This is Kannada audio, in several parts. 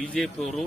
ಬಿಜೆಪಿಯವರು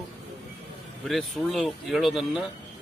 ಬರೀ ಸುಳ್ಳು ಹೇಳೋದನ್ನ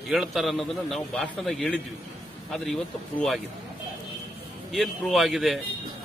ಹೇಳ್ತಾರ ಅನ್ನೋದನ್ನ ನಾವು ಭಾಷಣದಾಗ ಹೇಳಿದ್ವಿ. ಆದ್ರೆ ಇವತ್ತು ಪ್ರೂವ್ ಆಗಿದೆ. ಏನ್ ಪ್ರೂವ್ ಆಗಿದೆ?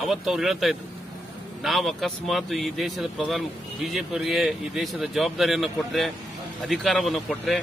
ಅವತ್ತು ಅವ್ರು ಹೇಳ್ತಾ ಇದ್ರು, ನಾವು ಅಕಸ್ಮಾತ್ ಈ ದೇಶದ ಪ್ರಧಾನ ಬಿಜೆಪಿಯವರಿಗೆ ಈ ದೇಶದ ಜವಾಬ್ದಾರಿಯನ್ನು ಕೊಟ್ರೆ, ಅಧಿಕಾರವನ್ನು ಕೊಟ್ರೆ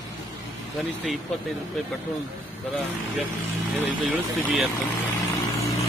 ಕನಿಷ್ಠ ಇಪ್ಪತ್ತೈದು ರೂಪಾಯಿ ಪೆಟ್ರೋಲ್ ದರ ಇದು ಇಳಿಸ್ತೀವಿ ಅಂತ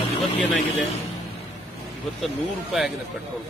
ಅದು ಇವತ್ತು ಏನಾಗಿದೆ? ಇವತ್ತು ನೂರು ರೂಪಾಯಿ ಆಗಿದೆ ಪೆಟ್ರೋಲ್.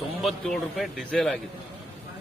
ತೊಂಬತ್ತೇಳು ರೂಪಾಯಿ ಡೀಸೆಲ್ ಆಗಿದೆ.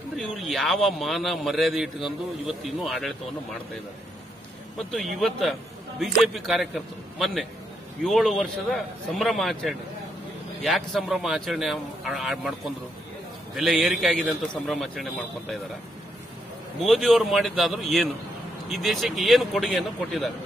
ಅಂದ್ರೆ ಇವರು ಯಾವ ಮಾನ ಮರ್ಯಾದೆ ಇಟ್ಕೊಂಡು ಇವತ್ತು ಇನ್ನೂ ಆಡಳಿತವನ್ನು ಮಾಡ್ತಾ ಇದ್ದಾರೆ. ಮತ್ತು ಇವತ್ತ ಬಿಜೆಪಿ ಕಾರ್ಯಕರ್ತರು ಮೊನ್ನೆ ಏಳು ವರ್ಷದ ಸಂಭ್ರಮ ಆಚರಣೆ. ಯಾಕೆ ಸಂಭ್ರಮ ಆಚರಣೆ ಮಾಡ್ಕೊಂಡ್ರು? ಬೆಲೆ ಏರಿಕೆ ಆಗಿದೆ ಅಂತ ಸಂಭ್ರಮ ಆಚರಣೆ ಮಾಡ್ಕೊತಾ ಇದ್ದಾರೆ? ಮೋದಿಯವರು ಮಾಡಿದ್ದಾದ್ರೂ ಏನು? ಈ ದೇಶಕ್ಕೆ ಏನು ಕೊಡುಗೆಯನ್ನು ಕೊಟ್ಟಿದ್ದಾರೆ.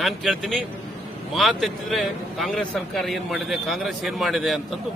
ನಾನು ಕೇಳ್ತೀನಿ, ಮಾತೆತ್ತಿದ್ರೆ ಕಾಂಗ್ರೆಸ್ ಸರ್ಕಾರ ಏನ್ ಮಾಡಿದೆ, ಕಾಂಗ್ರೆಸ್ ಏನ್ ಮಾಡಿದೆ ಅಂತಂದು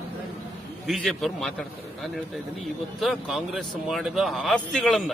ಬಿಜೆಪಿ ಅವರು ಮಾತಾಡ್ತಾರೆ. ನಾನು ಹೇಳ್ತಾ ಇದ್ದೀನಿ, ಇವತ್ತು ಕಾಂಗ್ರೆಸ್ ಮಾಡಿದ ಆಸ್ತಿಗಳನ್ನ,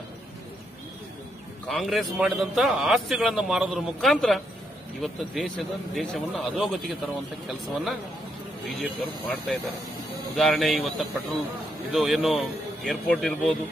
ಕಾಂಗ್ರೆಸ್ ಮಾಡಿದಂತ ಆಸ್ತಿಗಳನ್ನ ಮಾರೋದ್ರ ಮುಖಾಂತರ ಇವತ್ತು ದೇಶದ ದೇಶವನ್ನು ಅಧೋಗತಿಗೆ ತರುವಂತ ಕೆಲಸವನ್ನ ಬಿಜೆಪಿ ಅವರು ಮಾಡ್ತಾ ಇದ್ದಾರೆ. ಉದಾಹರಣೆ, ಇವತ್ತು ಪೆಟ್ರೋಲ್, ಇದು ಏನು ಏರ್ಪೋರ್ಟ್ ಇರ್ಬೋದು,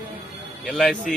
ಎಲ್ ಐ ಸಿ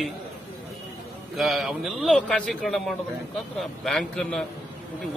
ಅವನ್ನೆಲ್ಲ ಖಾಸಗೀಕರಣ ಮಾಡೋದ್ರ ಮುಖಾಂತರ ಬ್ಯಾಂಕನ್ನ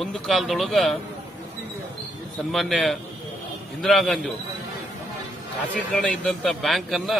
ಒಂದು ಕಾಲದೊಳಗ ಸನ್ಮಾನ್ಯ ಇಂದಿರಾ ಗಾಂಧಿ ಅವರು ಖಾಸಗೀಕರಣ ಇದ್ದಂತ ಬ್ಯಾಂಕ್ ಅನ್ನ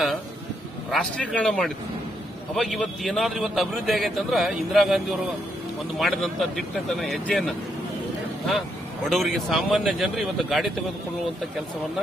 ರಾಷ್ಟ್ರೀಕರಣ ಮಾಡಿದ್ರು. ಅವಾಗ ಇವತ್ತು ಏನಾದ್ರೂ ಇವತ್ತು ಅಭಿವೃದ್ಧಿ ಆಗೈತೆ ಅಂದ್ರೆ ಇಂದಿರಾ ಗಾಂಧಿ ಅವರು ಒಂದು ಮಾಡಿದಂತ ದಿಟ್ಟತನ ಹೆಜ್ಜೆಯನ್ನ. ಹಾ, ಬಡವರಿಗೆ ಸಾಮಾನ್ಯ ಜನರು ಇವತ್ತು ಗಾಡಿ ತೆಗೆದುಕೊಳ್ಳುವಂತ ಕೆಲಸವನ್ನ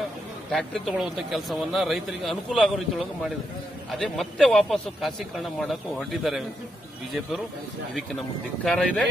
ಟ್ಯಾಕ್ಟ್ರಿ ತಗೊಳ್ಳುವಂತ ಕೆಲಸವನ್ನ ರೈತರಿಗೆ ಅನುಕೂಲ ಆಗೋ ರೀತಿಯೊಳಗೆ ಮಾಡಿದೆ ಅದೇ ಮತ್ತೆ ವಾಪಸ್ಸು ಖಾಸಗೀಕರಣ ಮಾಡಕ್ಕೆ ಹೊರಟಿದ್ದಾರೆ ಬಿಜೆಪಿಯವರು. ಇದಕ್ಕೆ ನಮ್ಗೆ ಧಿಕ್ಕಾರ ಇದೆ.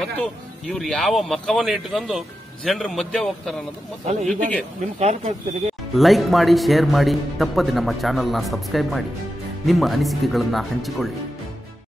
ಮತ್ತು ಇವರು ಯಾವ ಮಕವನ್ನು ಇಟ್ಕೊಂಡು ಜನರ ಮಧ್ಯೆ ಹೋಗ್ತಾರೆ ಅನ್ನೋದು ಮತ್ತೆ ಜೊತೆಗೆ ನಿಮ್ಮ ಕಾರ್ಯಕರ್ತರಿಗೆ ಲೈಕ್ ಮಾಡಿ ಶೇರ್ ಮಾಡಿ ತಪ್ಪದೆ ನಮ್ಮ ಚಾನಲ್ನ ಸಬ್ಸ್ಕ್ರೈಬ್ ಮಾಡಿ. ನಿಮ್ಮ ಅನಿಸಿಕೆಗಳನ್ನು ಹಂಚಿಕೊಳ್ಳಿ.